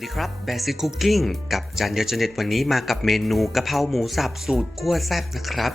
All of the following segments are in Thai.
สวัสดีครับแบสิ c คุกกิ้งกับจันเดียวจนเด็ดวันนี้มากับเมนูกะเพราหมูสับสูตรคั่วแซ่บนะครับ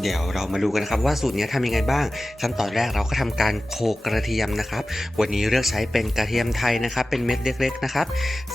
เดี๋ยวเรามาดูกันนะครับว่าสูตรนี้ทำยังไงบ้าง ขั้นตอนแรกเราก็ทำการโขกกระเทียมนะครับ วันนี้เลือกใช้เป็นกระเทียมไทยนะครับ เป็นเม็ดเล็กๆนะครับ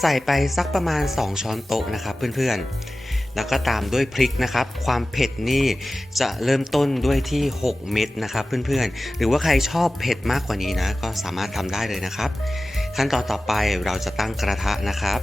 ใส่ไปสักประมาณ 2 ช้อนโต๊ะนะครับเพื่อนๆ แล้วก็ตามด้วยพริกนะครับ ความเผ็ดนี่จะเริ่มต้นด้วยที่ 6 เม็ดนะครับเพื่อนๆ หรือว่าใครชอบเผ็ดมากกว่านี้นะก็สามารถทำได้เลยนะครับ ขั้นตอนต่อไปเราจะตั้งกระทะนะครับ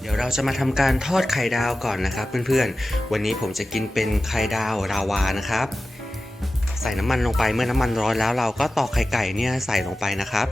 เดี๋ยวเราจะมาทำการทอดไข่ดาวก่อนนะครับ เพื่อนๆ วันนี้ผมจะกินเป็นไข่ดาวราวานะครับ ใส่น้ำมันลงไปเมื่อน้ำมันร้อนแล้วเราก็ตอกไข่ไก่เนี่ยใส่ลงไปนะครับ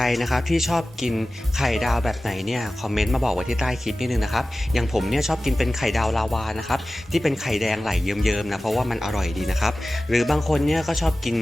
รนะครับที่ชอบกินไข่ดาวแบบไหนเนี่ยคอมเมนต์มาบอกไว้ที่ใต้คลิปนิดนึงนะครับอย่างผมเนี่ยชอบกินเป็นไข่ดาวลาวานะครับที่เป็นไข่แดงไหลเยิ้มๆนะเพราะว่ามันอร่อยดีนะครับหรือบางคนเนี่ยก็ชอบกิน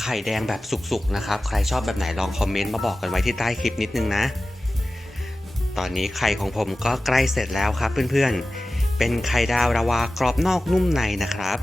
ไข่แดงแบบสุกๆนะครับใครชอบแบบไหนลองคอมเมนต์มาบอกกันไว้ที่ใต้คลิปนิดนึงนะ ตอนนี้ไข่ของผมก็ใกล้เสร็จแล้วครับเพื่อนๆ เป็นไข่ดาวราวากรอบนอกนุ่มในนะครับ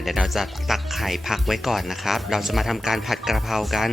เดี๋ยวเราจะตักไข่พักไว้ก่อนนะครับ เราจะมาทำการผัดกระเพรากัน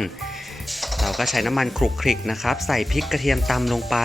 เราก็ใช้น้ำมันคลุกคลิกนะครับ ใส่พริกกระเทียมตำลงไป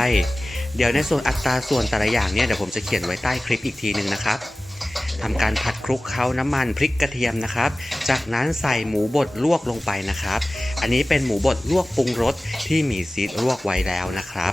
เดี๋ยวในส่วนอัตราส่วนแต่ละอย่างเนี่ยเดี๋ยวผมจะเขียนไว้ใต้คลิปอีกทีหนึ่งนะครับทำการผัดคลุกเคล้าน้ำมันพริกกระเทียมนะครับ จากนั้นใส่หมูบดลวกลงไปนะครับ อันนี้เป็นหมูบดลวกปรุงรสที่มีซีดลวกไว้แล้วนะครับ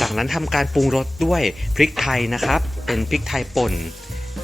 จากนั้นทำการปรุงรสด้วยพริกไทยนะครับ เป็นพริกไทยป่น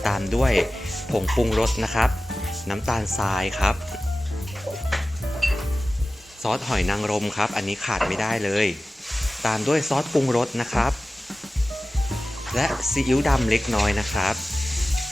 ตามด้วยผงปรุงรสนะครับ น้ำตาลทรายครับ อสหอยนางรมครับ อันนี้ขาดไม่ได้เลย ตามด้วยซอสปรุงรสนะครับ และซีอิ๊วดำเล็กน้อยนะครับ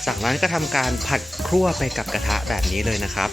จากนั้นก็ทำการผัดครั่วไปกับกระทะแบบนี้เลยนะครับ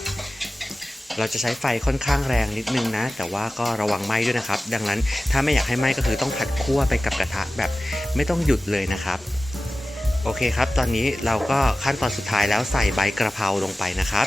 เราจะใช้ไฟค่อนข้างแรงนิดนึงนะ แต่ว่าก็ระวังไหม้ด้วยนะครับ ดังนั้นถ้าไม่อยากให้ไหม้ก็คือต้องผัดคั่วไปกับกระทะแบบไม่ต้องหยุดเลยนะครับ โอเคครับ ตอนนี้เราก็ขั้นตอนสุดท้ายแล้วใส่ใบกระเพราลงไปนะครับ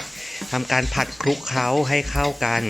ทำการผัดคลุกเคล้าให้เข้ากัน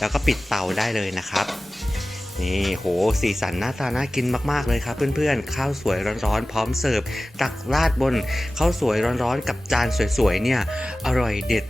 แล้วก็ปิดเตาได้เลยนะครับ นี่โหสีสันหน้าตาน่ากินมากๆเลยครับ เพื่อนๆ ข้าวสวยร้อนๆ พร้อมเสิร์ฟ ตักราดบนข้าวสวยร้อนๆ กับจานสวยๆ เนี่ย อร่อยเด็ด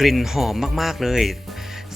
กลิ่นหอมมากๆเลย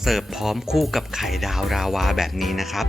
เสิร์ฟพร้อมคู่กับไข่ดาวราวาแบบนี้นะครับ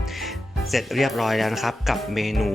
เสร็จเรียบร้อยแล้วนะครับ กับเมนู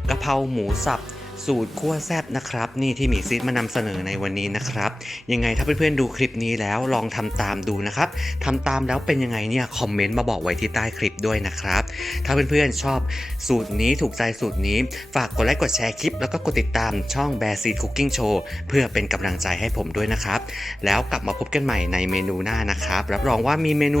กะเพราหมูสับ สูตรคั่วแซบนะครับ นี่ที่หมีซีดมานำเสนอในวันนี้นะครับ ยังไงถ้าเพื่อนๆดูคลิปนี้แล้วลองทำตามดูนะครับทำตามแล้วเป็นยังไงเนี่ยคอมเมนต์มาบอกไว้ที่ใต้คลิปด้วยนะครับ ถ้าเพื่อนๆชอบสูตรนี้ถูกใจสูตรนี้ ฝากกดไลค์กดแชร์คลิป แล้วก็กดติดตามช่อง Bear Seed Cooking Show เพื่อเป็นกำลังใจให้ผมด้วยนะครับ แล้วกลับมาพบกันใหม่ในเมนูหน้านะครับรับรองว่ามีเมนู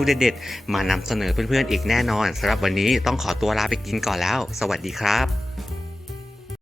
เด็ดๆ มานำเสนอเพื่อนๆอีกแน่นอนสำหรับวันนี้ต้องขอตัวลาไปกินก่อนแล้ว สวัสดีครับ